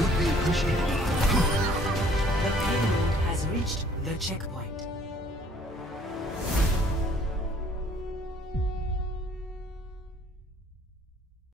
would be appreciated. The payload has reached the checkpoint.